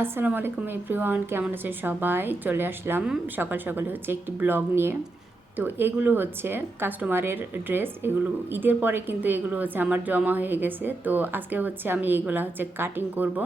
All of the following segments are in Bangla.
আসসালামু আলাইকুম এভরিওয়ান, কেমন আছে সবাই? চলে আসলাম সকাল সকালে হচ্ছে একটি ব্লগ নিয়ে। তো এগুলো হচ্ছে কাস্টমারের ড্রেস, এগুলো ঈদের পরে কিন্তু এগুলো হচ্ছে আমার জমা হয়ে গেছে। তো আজকে হচ্ছে আমি এগুলো হচ্ছে কাটিং করব।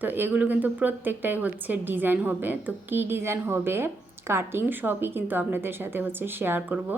তো এগুলো কিন্তু প্রত্যেকটাই হচ্ছে ডিজাইন হবে। তো কি ডিজাইন হবে কাটিং সবই কিন্তু আপনাদের সাথে হচ্ছে শেয়ার করব।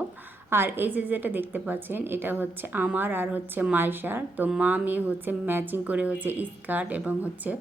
আর এই যে যেটা দেখতে পাচ্ছেন, এটা হচ্ছে আমার আর হচ্ছে মাইশার। তো মা মেয়ে হচ্ছে ম্যাচিং করে হচ্ছে স্কার্ট এবং হচ্ছে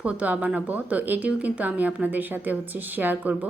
ফতোয়া বানাবো। তো এটিও কিন্তু আমি আপনাদের সাথে হচ্ছে শেয়ার করব।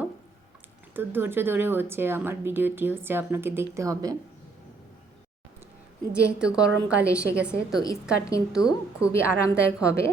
তো ধৈর্য ধরে হচ্ছে আমার ভিডিওটি হচ্ছে আপনাকে দেখতে হবে। যেহেতু গরমকাল এসে গেছে, তো স্কার্ট কিন্তু খুবই আরামদায়ক হবে।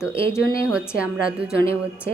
তো এই জন্যে হচ্ছে আমরা দুজনে হচ্ছে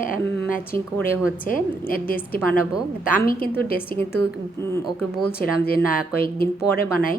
ম্যাচিং করে হচ্ছে ড্রেসটি বানাবো। তো আমি কিন্তু ড্রেসটি কিন্তু ওকে বলছিলাম যে, না, কয়েকদিন পরে বানাই।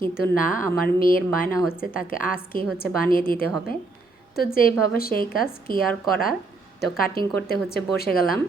কিন্তু না, আমার মেয়ের বায়না হচ্ছে তাকে আজকে হচ্ছে বানিয়ে দিতে হবে। তো যেভাবে সেই কাজ কি আর করার, তো কাটিং করতে হচ্ছে, বসে গেলাম।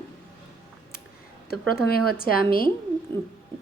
তো প্রথমে হচ্ছে আমি,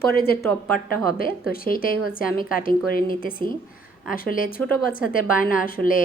পরে যে টপ পার্টটা হবে, তো সেইটাই হচ্ছে আমি কাটিং করে নিতেছি। আসলে ছোট বাচ্চাদের বায়না আসলে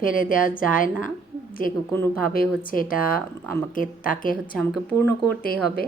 ফেলে দেওয়া যায় না। যে কোনোভাবে হচ্ছে এটা আমাকে, তাকে হচ্ছে আমাকে পূর্ণ করতেই হবে।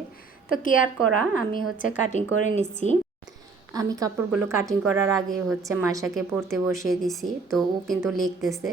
তো কেয়ার করা, আমি হচ্ছে কাটিং করে নিচ্ছি। আমি কাপড়গুলো কাটিং করার আগে হচ্ছে মাসাকে পড়তে বসিয়ে দিছি। তো ও কিন্তু লিখতেছে।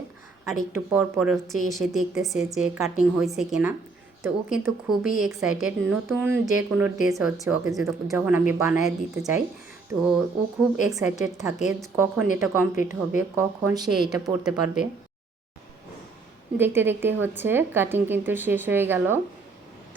আর একটু পর পরে হচ্ছে এসে দেখতেছে যে কাটিং হয়েছে কিনা। তো ও কিন্তু খুবই এক্সাইটেড নতুন যে কোনো ড্রেস হচ্ছে ওকে যখন আমি বানায় দিতে চাই, তো ও খুব এক্সাইটেড থাকে কখন এটা কমপ্লিট হবে, কখন সে এটা পড়তে পারবে। দেখতে দেখতে হচ্ছে কাটিং কিন্তু শেষ হয়ে গেল।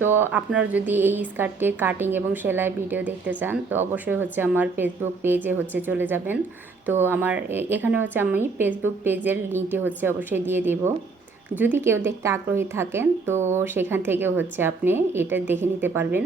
তো আপনারা যদি এই স্কার্টটির কাটিং এবং সেলাই ভিডিও দেখতে চান, তো অবশ্যই হচ্ছে আমার ফেসবুক পেজে হচ্ছে চলে যাবেন। তো আমার এখানে হচ্ছে আমি ফেসবুক পেজের লিঙ্কটি হচ্ছে অবশ্যই দিয়ে দিব। যদি কেউ দেখতে আগ্রহী থাকেন, তো সেখান থেকে হচ্ছে আপনি এটা দেখে নিতে পারবেন।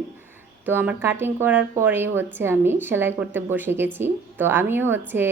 তো আমার কাটিং করার পরে হচ্ছে আমি সেলাই করতে বসে গেছি। তো আমিও হচ্ছে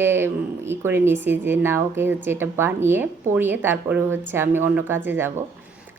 ই করে নিয়েছি যে না, ওকে হচ্ছে এটা বানিয়ে, পরিয়ে তারপরে হচ্ছে আমি অন্য কাজে যাব।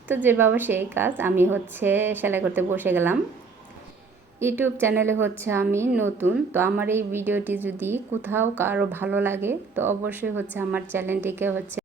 তো যেভাবে সেই কাজ। আমি হচ্ছে সেলাই করতে বসে গেলাম। ইউটিউব চ্যানেলে হচ্ছে আমি নতুন। তো আমার এই ভিডিওটি যদি কোথাও কারও ভালো লাগে, তো অবশ্যই হচ্ছে আমার চ্যানেলটিকে হচ্ছে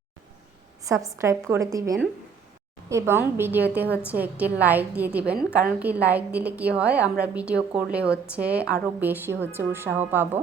সাবস্ক্রাইব করে দিবেন এবং ভিডিওতে হচ্ছে একটি লাইক দিয়ে দিবেন। কারণ কি লাইক দিলে কি হয়, আমরা ভিডিও করলে হচ্ছে আরও বেশি হচ্ছে উৎসাহ পাবো।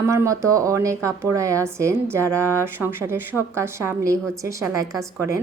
আমার মতো অনেক আপুরাই আছেন যারা সংসারের সব কাজ সামলেই হচ্ছে সেলাই কাজ করেন।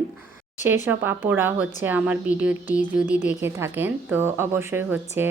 সেই সব আপুরা হচ্ছে আমার ভিডিওটি যদি দেখে থাকেন, তো অবশ্যই হচ্ছে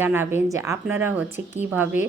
জানাবেন যে আপনারা হচ্ছে কীভাবে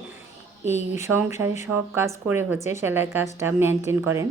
এই সংসারে সব কাজ করে হচ্ছে সেলাই কাজটা মেনটেন করেন।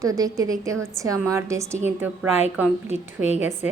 তো দেখতে দেখতে হচ্ছে আমার ড্রেসটি কিন্তু প্রায় কমপ্লিট হয়ে গেছে।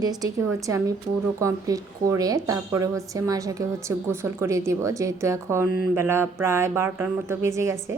ড্রেসটিকে হচ্ছে আমি পুরো কমপ্লিট করে তারপরে হচ্ছে মাসাকে হচ্ছে গোসল করিয়ে দিব, যেহেতু এখন বেলা প্রায় বারোটার মতো বেজে গেছে।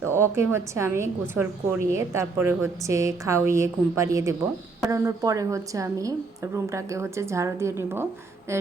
তো ওকে হচ্ছে আমি গোসল করিয়ে তারপরে হচ্ছে খাওয়িয়ে ঘুম পাড়িয়ে দেবো। করানোর পরে হচ্ছে আমি রুমটাকে হচ্ছে ঝাড়ু দিয়ে নেব।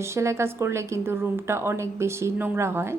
সেলাই কাজ করলে কিন্তু রুমটা অনেক বেশি নোংরা হয়।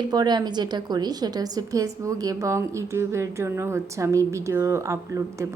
এরপরে আমি যেটা করি, সেটা হচ্ছে ফেসবুক এবং ইউটিউবের জন্য হচ্ছে আমি ভিডিও আপলোড দেব।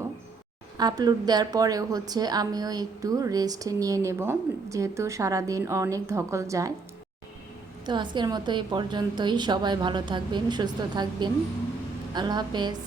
আপলোড দেওয়ার পরে হচ্ছে আমিও একটু রেস্ট নিয়ে নেব, যেহেতু সারাদিন অনেক ধকল যায়। তো আজকের মতো এই পর্যন্তই। সবাই ভালো থাকবেন, সুস্থ থাকবেন। আল্লাহ হাফেজ।